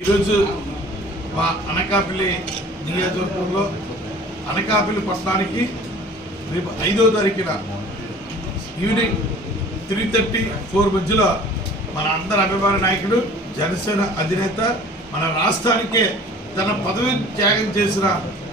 ఈరోజు మా అనకాపల్లి నియోజకవర్గంలో అనకాపల్లి పట్టణానికి రేపు ఐదో తారీఖున ఈవినింగ్ త్రీ థర్టీ ఫోర్ మధ్యలో మన అందరి అభిమాన నాయకుడు జనసేన అధినేత మన రాష్ట్రానికే తన పదవి త్యాగం చేసిన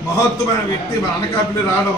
మహోత్తమైన వ్యక్తి మన అనకాపల్లి రావడం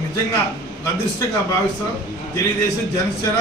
నిజంగా అదృష్టంగా భావిస్తున్నాం. తెలుగుదేశం జనసేన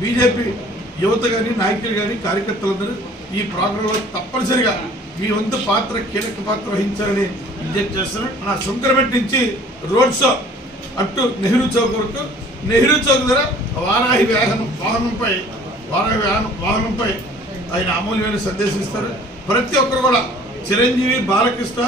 బీజేపీ యువత కానీ నాయకులు కానీ కార్యకర్తలందరూ ఈ ప్రోగ్రాంలో తప్పనిసరిగా మీ వంతు పాత్ర కీలక పాత్ర వహించాలని విజ్ఞప్తి చేస్తున్నాం. మన సుంకరమెట్ నుంచి రోడ్ షో అటు నెహ్రూ చౌక్ వరకు. నెహ్రూ చౌక్ ద్వారా వారాహి వాహనం వాహనంపై వారాహి వాహనం వాహనంపై ఆయన అమూల్యమైన సందేశిస్తారు ప్రతి ఒక్కరు కూడా Chiranjeevi Balakrishna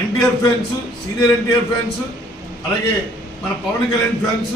NTR fans senior NTR fans అలాగే మన పవన్ కళ్యాణ్ ఫ్యాన్స్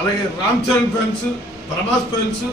అలాగే రామ్ చరణ్ ఫ్యాన్స్ ప్రభాస్ ఫ్యాన్స్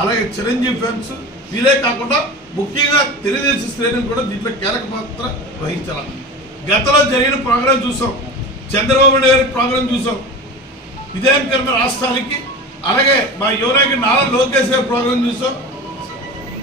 అలాగే చిరంజీవి ఫ్యాన్స్ వీలే కాకుండా ముఖ్యంగా తెలుగుదేశం శ్రేణులు కూడా దీంట్లో కీలక పాత్ర వహించాలి గతంలో జరిగిన ప్రోగ్రాం చూసాం. చంద్రబాబు నాయుడు గారి ప్రోగ్రాం చూసాం. విజయం కింద రాష్ట్రాలకి అలాగే మా యువనాయకు నారా లోకేష్ గారి ప్రోగ్రాం చూసాం.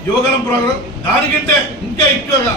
యువగలం ప్రోగ్రాం. దానికంటే ఇంకా ఎక్కువగా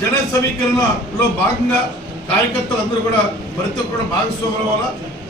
జన సమీకరణలో భాగంగా కార్యకర్తలు అందరూ కూడా ప్రతి ఒక్కరు భాగస్వాముల వల్ల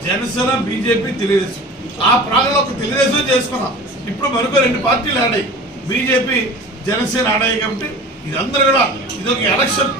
జనసేన బీజేపీ తెలుగుదేశం. ఆ ప్రాంగంలో ఒక తెలుగుదేశం చేసుకున్నాం. ఇప్పుడు మరొక రెండు పార్టీలు ఆడాయి బీజేపీ జనసేన ఆడాయి కాబట్టి ఇదందరూ కూడా ఇది ఒక ఎలక్షన్.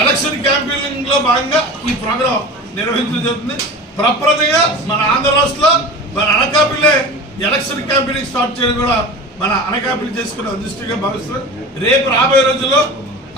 ఎలక్షన్ క్యాంపెయినింగ్లో భాగంగా ఈ ప్రోగ్రాం నిర్వహించడం జరుగుతుంది. ప్రప్రదంగా మన ఆంధ్ర రాష్ట్రంలో మన అనకాపిల్లే ఎలక్షన్ క్యాంపెయినింగ్ స్టార్ట్ చేయడం కూడా మన అనకాపల్లి చేసుకున్న అదృష్టంగా భావిస్తున్నారు రేపు రాబోయే రోజుల్లో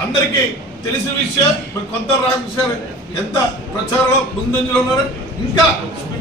అందరికీ తెలిసిన విషయం మరి కొంత రామకృష్ణ గారు ఎంత ప్రచారంలో ముందంజలో ఉన్నారు ఇంకా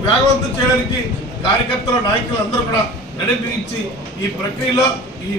వేగవంతం చేయడానికి కార్యకర్తలు నాయకులు అందరూ కూడా నడిపించి ఈ ప్రక్రియలో ఈ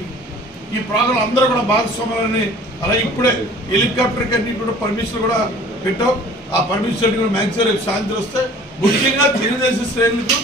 ఈ ప్రోగ్రాం అందరూ కూడా భాగస్వాములని అలా ఇప్పుడే హెలికాప్టర్ కన్నీ కూడా పర్మిషన్ కూడా పెట్టాం. ఆ పర్మిషన్ కూడా మ్యాక్సిమం రేపు సాయంత్రం వస్తే ముఖ్యంగా తెలుగుదేశం శ్రేణులకు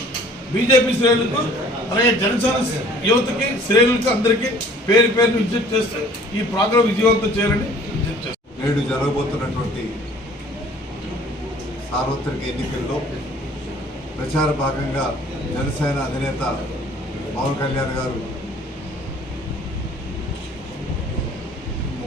బీజేపీ శ్రేణులకు అలాగే జనసేన యువతకి శ్రేణులకు అందరికీ పేరు పేరు విజ్ఞప్తి చేస్తే ఈ ప్రోగ్రాం విజయవంతం చేయాలని విజిట్ చేస్తాం. నేడు జరగబోతున్నటువంటి సార్వత్రిక ఎన్నికల్లో ప్రచార భాగంగా జనసేన అధినేత పవన్ కళ్యాణ్ గారు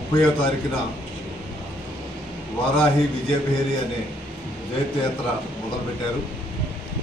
ముప్పయో తారీఖున వారాహి విజయభేరి అనే జయత్యాత్ర మొదలుపెట్టారు.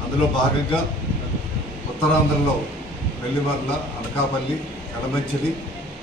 అందులో భాగంగా ఉత్తరాంధ్రలో వెల్లిమర్ల అనకాపల్లి ఎలమంచిలి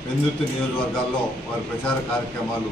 వెందుర్తి నియోజకవర్గాల్లో వారి ప్రచార కార్యక్రమాలు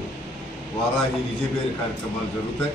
వారాహి విజయభేరి కార్యక్రమాలు జరుగుతాయి.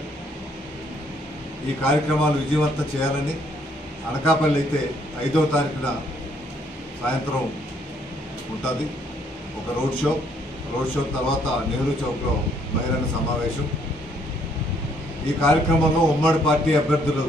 ఈ కార్యక్రమాలు విజయవంతం చేయాలని అనకాపల్లి అయితే ఐదో తారీఖున సాయంత్రం ఉంటుంది. ఒక రోడ్ షో రోడ్ షో తర్వాత నెహ్రూ చౌక్లో బహిరంగ సమావేశం. ఈ కార్యక్రమంలో ఉమ్మడి పార్టీ అభ్యర్థులు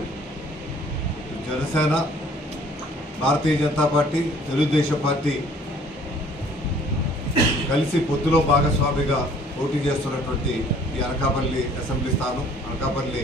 జనసేన భారతీయ జనతా పార్టీ తెలుగుదేశం పార్టీ కలిసి పొత్తులో భాగస్వామిగా పోటీ చేస్తున్నటువంటి ఈ అనకాపల్లి అసెంబ్లీ స్థానం అనకాపల్లి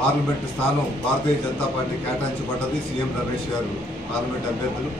పార్లమెంట్ స్థానం భారతీయ జనతా పార్టీ కేటాయించబడ్డది సీఎం రమేష్ గారు పార్లమెంట్ అభ్యర్థులు.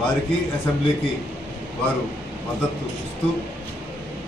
వారికి అసెంబ్లీకి వారు మద్దతు ఇస్తూ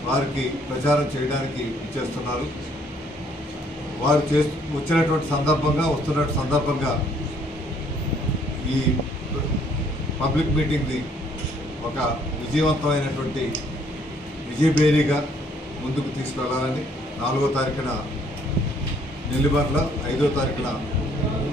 వారికి ప్రచారం చేయడానికి ఇచ్చేస్తున్నారు. వారు చే వచ్చినటువంటి సందర్భంగా వస్తున్నటువంటి సందర్భంగా ఈ పబ్లిక్ మీటింగ్ని ఒక విజయవంతమైనటువంటి విజయబేరీగా ముందుకు తీసుకెళ్ళాలని నాలుగో తారీఖున నెల్లిమర్ల ఐదో తారీఖున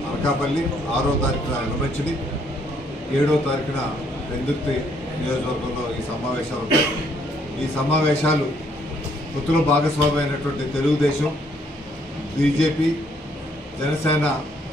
అనకాపల్లి ఆరో తారీఖున ఎలమంచిలి ఏడో తారీఖున వెందుర్తి నియోజకవర్గంలో ఈ సమావేశాలు ఈ సమావేశాలు పొత్తులో భాగస్వామ్యమైనటువంటి తెలుగుదేశం బీజేపీ జనసేన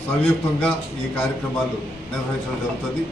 సంయుక్తంగా ఈ కార్యక్రమాలు నిర్వహించడం జరుగుతుంది.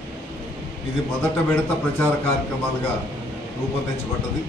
ఇది మొదట విడత ప్రచార కార్యక్రమాలుగా రూపొందించబడ్డది.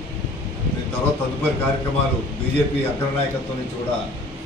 దీని తర్వాత తదుపరి కార్యక్రమాలు బీజేపీ అగ్రనాయకత్వం నుంచి కూడా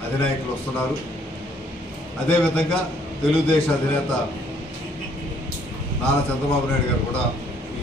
అధినాయకులు వస్తున్నారు. అదేవిధంగా తెలుగుదేశం అధినేత నారా చంద్రబాబు నాయుడు గారు కూడా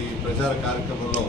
ఈ ప్రచార కార్యక్రమంలో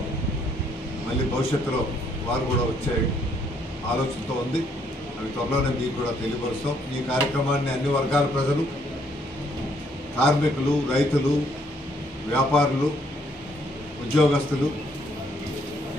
మళ్ళీ భవిష్యత్తులో వారు కూడా వచ్చే ఆలోచనతో ఉంది. అవి త్వరలోనే మీకు కూడా తెలియపరుస్తాం. ఈ కార్యక్రమాన్ని అన్ని వర్గాల ప్రజలు కార్మికులు రైతులు వ్యాపారులు ఉద్యోగస్తులు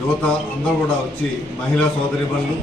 యువత అందరూ కూడా వచ్చి మహిళా సోదరిమణులు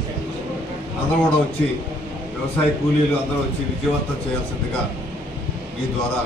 అందరూ కూడా వచ్చి వ్యవసాయ కూలీలు అందరూ వచ్చి విజయవంతం చేయాల్సిందిగా మీ ద్వారా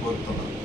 కోరుతున్నాను